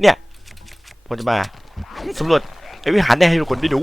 เนี่ยผมจะมาสำรวจไอ้วิหารเนี่ยให้ทุกคนได้ดู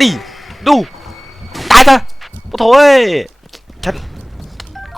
นี่ ดู ตายเถอะโอ้โถเอ้ย ฉัน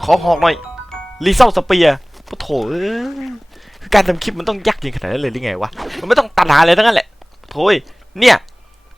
ขอหอกหน่อยรีเซลสเปียร์โอ้โถเอ้ยคือการทำคลิปมันต้องยากจริงขนาดนั้นเลยหรือไงวะ มันไม่ต้องตัดหาอะไรทั้งนั้นแหละโถยเนี่ย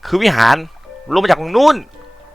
คือวิหารลงมาจากตรงนู้น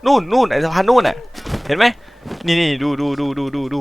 นู่นนู่นไอ้สะพานนู่นน่ะ เห็นไหม นี่นี่ดูดูดูดูดูดู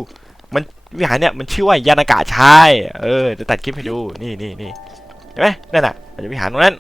มันวิหารเนี่ยมันชื่อว่ายานากะชาย เออจะตัดคลิปให้ดู นี่นี่นี่ เห็นไหมนั่นน่ะมันจะวิหารตรงนั้น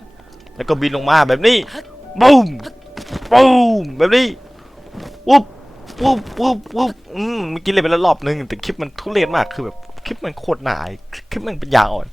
แล้วก็บินลงมาแบบนี้บูมบูมแบบนี้วุบวุบวุบวุบอืมเมื่อกี้เลยไปแล้วรอบนึงแต่คลิปมันทุเรศมากคือแบบคลิปมันโคตรหนาคลิปมันเป็นยาอ่อน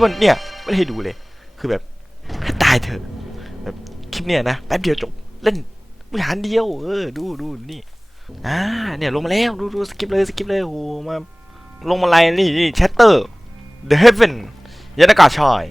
มันเนี่ยไม่ให้ดูเลย คือแบบตายเถอะแบบคลิปเนี่ยนะแป๊บเดียวจบเล่นวิหารเดียวเออดูดูนี่อ่าเนี่ยลงมาแล้วดูดูสกิปเลยสกิปเลยโอ้โหมาลงมาอะไรนี่นี่แชตเตอร์ The Heaven ยานากาชอย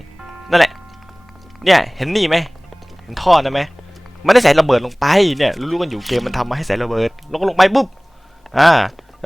นั่นแหละ เนี่ยเห็นนี่ไหมเห็นท่อนะไหมมันได้ใส่ระเบิดลงไปเนี่ยรู้ๆกันอยู่เกมมันทำมาให้ใส่ระเบิดแล้วก็ลงไปปุ๊บอ่า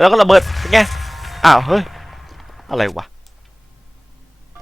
แล้วก็ระเบิดเป็นไงอ้าวเฮ้ยอะไรวะ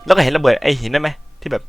แล้วก็เห็นระเบิดไอหินนั่นไหมที่แบบ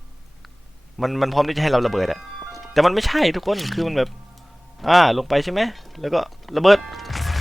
มันมันพร้อมที่จะให้เราระเบิดอะแต่มันไม่ใช่ทุกคนคือมันแบบ อ่าลงไปใช่ไหมแล้วก็ระเบิด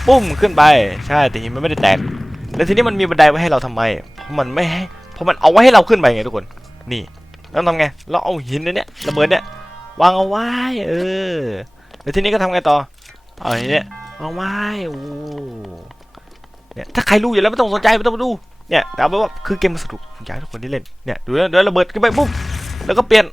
ปุ้มขึ้นไปใช่แต่หินมันไม่ได้แตกแล้วทีนี้มันมีบันไดไว้ให้เราทำไมเพราะมันไม่ให้เพราะมันเอาไว้ให้เราขึ้นไปไงทุกคน นี่ แล้วทำไง เราเอาหินเนี้ยระเบิดเนี้ยวางเอาไว้เออแล้วทีนี้ก็ทำไงต่อเอาหินเนี้ยวางไว้โอ้เนี่ยถ้าใครรู้อยู่แล้วไม่ต้องสนใจไม่ต้องมาดูเนี่ยแต่เอาไปนว่าคือเกมมันสนุกผมอยากให้ทุกคนได้เล่นเนี่ยดูนะเดี๋ยวระเบิดขึ้นไปปุ๊บแล้วก็เปลี่ยน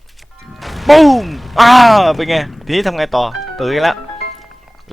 ปุ้มอ่าเป็นไงทีนี้ทำไงต่อตื่นแล้ว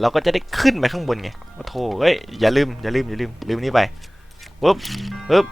เราก็จะได้ขึ้นไปข้างบนไงโอ้โถเอ้ยอย่าลืมอย่าลืมอย่าลืมลืมนี่ไปปึ๊บปึ๊บ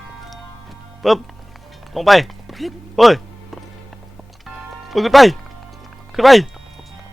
ปึ๊บลงไปเฮ้ย เฮ้ยขึ้นไป ขึ้นไป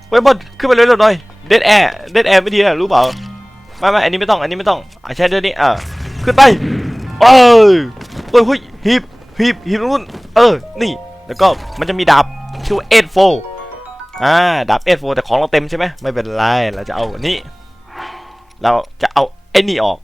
ไว้บนขึ้นไปเร็วๆหน่อย เดดแอร์ เดดแอร์ไม่ดีนะรู้เปล่า ไม่ไม่อันนี้ไม่ต้อง อันนี้ไม่ต้องอะใช้เดี๋ยวนี้อะขึ้นไปเอ้ยเฮ้ยเฮ้ยหีบหีบหีบตรงนู้นเออ นี่ แล้วก็มันจะมีดาบชื่อว่าเอ็ดโฟอ่าดับเอสโฟแต่ของเราเต็มใช่ไหมไม่เป็นไร เราจะเอาอันนี้ เราจะเอาไอ้นี่ออก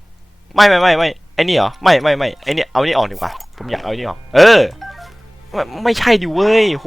ไม่ไม่ไม่ไม่ไอ้นี่เหรอ ไม่ไม่ไม่ไอ้นี่เอานี่ออกดีกว่า ผมอยากเอาไอ้นี่ออก เออไม่ไม่ใช่ดิเว้ยโห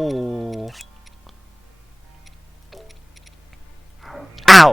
าว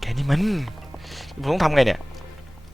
แกนี่มัน ผมต้องทำไงเนี่ย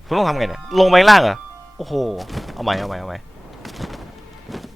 ผมต้องทำไงเนี่ย ลงไปล่างเหรอ โอ้โห เอาใหม่ เอาใหม่ เอาใหม่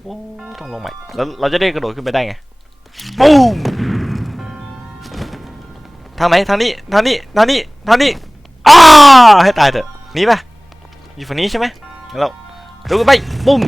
โอ้ ต้องลงใหม่ แล้วเราจะได้กระโดดขึ้นไปได้ไงปุ้มทางไหน ทางนี้ ทางนี้ ทางนี้ ทางนี้อ้าให้ตายเถอะนีไปะอยู่ฝั่งนี้ใช่ไหมงั้นเราดูไปปุ้ม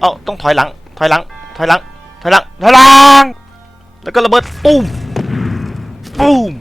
เอ้าต้องถอยหลัง ถอยหลัง ถอยหลัง ถอยหลัง ถอยหลัง แล้วก็ระเบิดปุ้ม ปุ้ม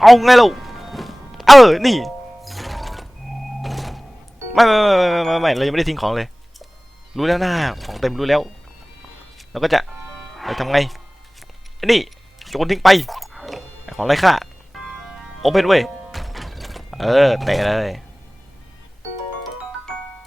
เอาไงเราเออ นี่ ไม่ไม่ไม่ไม่ไม่ไม่เรายังไม่ได้ทิ้งของเลย รู้แล้วหนะของเต็มรู้แล้วเราก็จะเราทำไงไอ้นี่โยนทิ้งไป ของไรค่าโอเพนเว้ย เออเตะเลย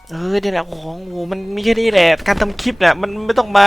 เออเนี่ยแหละของโอ้โหมันมีแค่นี้แหละ การทำคลิปเนี่ยมันไม่ต้องมา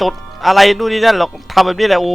จดอะไรนู่นนี่นั่นหรอกทำแบบนี้แหละโอ้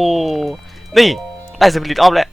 นี่ ได้สปิริตออฟแล้ว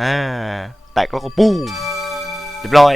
อ่า แตกแล้วก็ปุ้มเรียบร้อย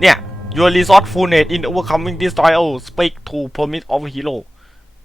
เนี่ย Your resourcefulness in overcoming this trial speak to promise of hero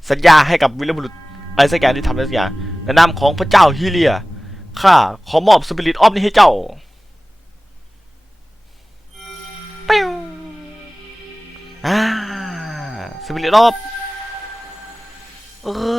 สัญญาให้กับวิรบุรุษอะไรสักอย่างที่ทำอะไรสักอย่างในนามของพระเจ้าฮิเลีย ข้าขอมอบสปิริตออฟนี้ให้เจ้าปิ้วอ่าสปิริตออฟเออ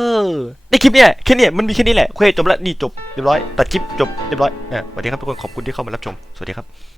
ในคลิปเนี่ยแค่เนี้มันมีแค่นี้แหละโอเคจบแล้วนี่จบเรียบร้อยตัดคลิปจบเรียบร้อยเนี่ยสวัสดีครับทุกคนขอบคุณที่เข้ามารับชมสวัสดีครับ